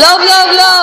Love, love, love.